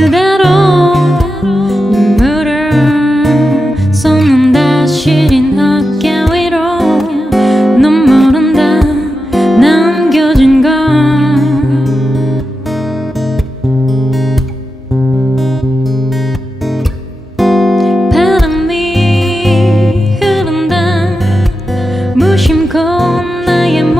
그대로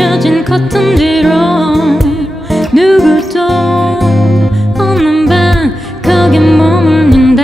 젖은 커튼 뒤로 누구도 없는 밤 거기 머물린다.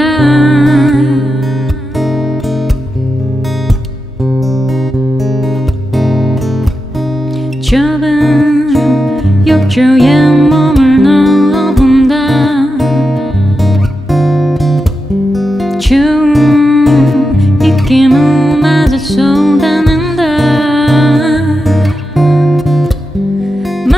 좁은 욕조에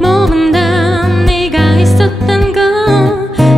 모른다. 네가 있었던 거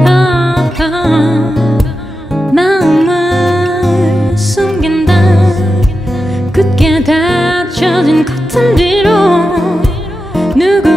아파. 마음을 숨긴다. 굳게 닫혀진 커튼 뒤로 누구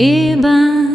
이 밤.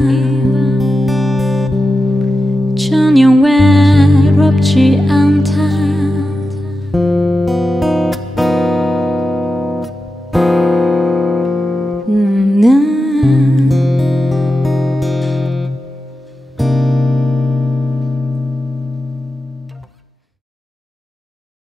전혀 외롭지 않아